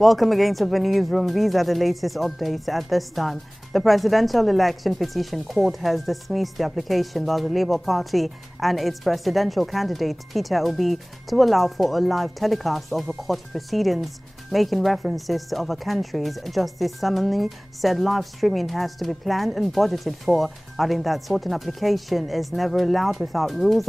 Welcome again to the newsroom. These are the latest updates at this time. The Presidential Election Petition Court has dismissed the application by the Labour Party and its presidential candidate Peter Obi to allow for a live telecast of the court proceedings. Making references to other countries, Justice Tsammani said live streaming has to be planned and budgeted for, adding that such an application is never allowed without rules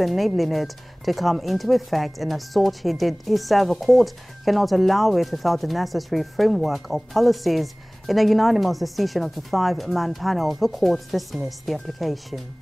enabling it to come into effect and as such he did he serve a court cannot allow it without the necessary framework or policies. In a unanimous decision of the five-man panel, the court dismissed the application.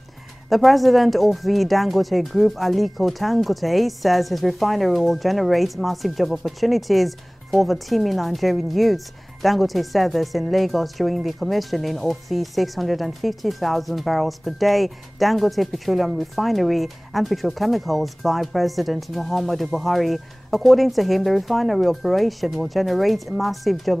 The president of the Dangote Group, Aliko Dangote, says his refinery will generate massive job opportunities for the teeming Nigerian youths. Dangote said this in Lagos during the commissioning of the 650,000 barrels per day Dangote Petroleum Refinery and Petrochemicals by President Muhammadu Buhari. According to him, the refinery operation will generate massive job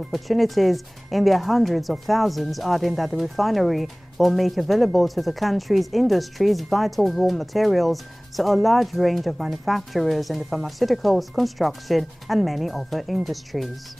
opportunities in their hundreds of thousands, adding that the refinery will make available to the country's industries vital raw materials to a large range of manufacturers in the pharmaceuticals, construction and many other industries.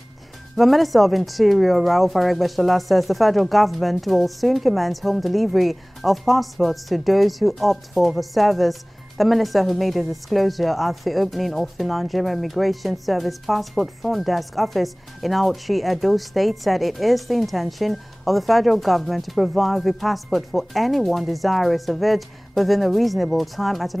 The Minister of Interior, Rauf Aregbesola, says the federal government will soon commence home delivery of passports to those who opt for the service. The minister who made a disclosure at the opening of the Nigerian Immigration Service Passport Front Desk office in Auchi, Edo State said it is the intention of the federal government to provide the passport for anyone desirous of it within a reasonable time at an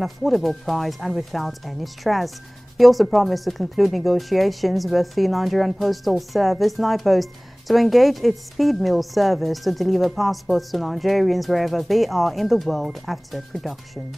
affordable price and without any stress. He also promised to conclude negotiations with the Nigerian Postal Service, NIPOST, to engage its speed mail service to deliver passports to Nigerians wherever they are in the world after production.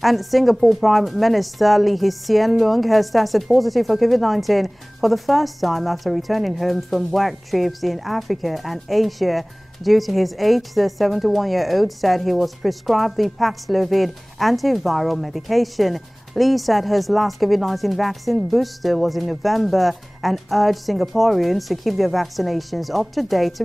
And Singapore Prime Minister Lee Hsien Loong has tested positive for COVID-19 for the first time after returning home from work trips in Africa and Asia. Due to his age, the 71-year-old said he was prescribed the Paxlovid antiviral medication. Lee said his last COVID-19 vaccine booster was in November and urged Singaporeans to keep their vaccinations up to date to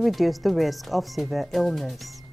reduce the risk of severe illness.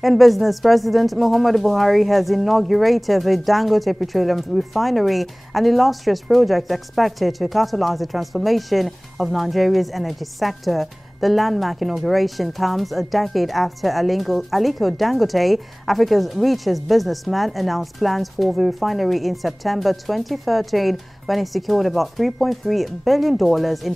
In business, President Muhammadu Buhari has inaugurated the Dangote Petroleum Refinery, an illustrious project expected to catalyze the transformation of Nigeria's energy sector. The landmark inauguration comes a decade after Aliko, Aliko Dangote, Africa's richest businessman, announced plans for the refinery in September 2013 when he secured about $3.3 billion in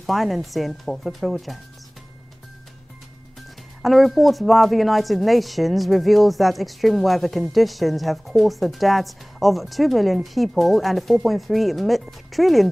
financing for the project. And a report by the United Nations reveals that extreme weather conditions have caused the deaths of 2 million people and $4.3 trillion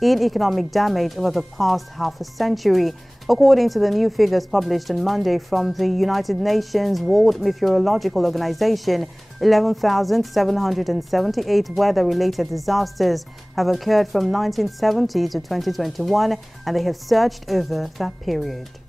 in economic damage over the past half a century. According to the new figures published on Monday from the United Nations World Meteorological Organization, 11,778 weather-related disasters have occurred from 1970 to 2021 and they have surged over that period.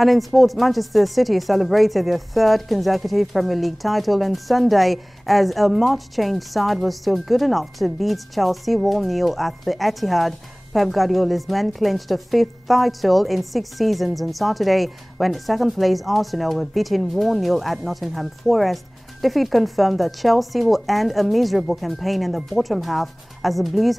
And in sports, Manchester City celebrated their third consecutive Premier League title on Sunday as a much changed side was still good enough to beat Chelsea 1-0 at the Etihad. Pep Guardiola's men clinched a fifth title in six seasons on Saturday when second-place Arsenal were beaten 1-0 at Nottingham Forest. Defeat confirmed that Chelsea will end a miserable campaign in the bottom half as the Blues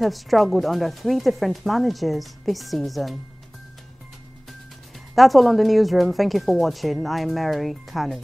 have struggled under three different managers this season. That's all on the newsroom. Thank you for watching. I am Mary Kanu.